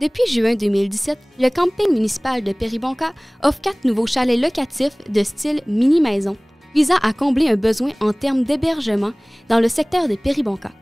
Depuis juin 2017, le camping municipal de Péribonca offre quatre nouveaux chalets locatifs de style mini-maison, visant à combler un besoin en termes d'hébergement dans le secteur de Péribonca.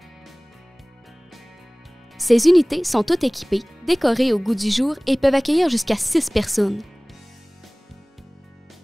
Ces unités sont toutes équipées, décorées au goût du jour et peuvent accueillir jusqu'à six personnes.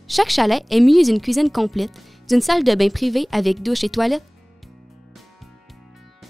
Chaque chalet est muni d'une cuisine complète, d'une salle de bain privée avec douche et toilette.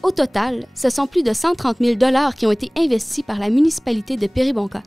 Au total, ce sont plus de 130 000 qui ont été investis par la municipalité de Péribonca.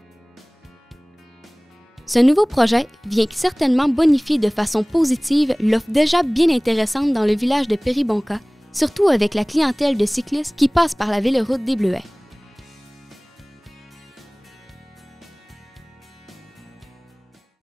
Ce nouveau projet vient certainement bonifier de façon positive l'offre déjà bien intéressante dans le village de Péribonca, surtout avec la clientèle de cyclistes qui passent par la véloroute des Bleuets.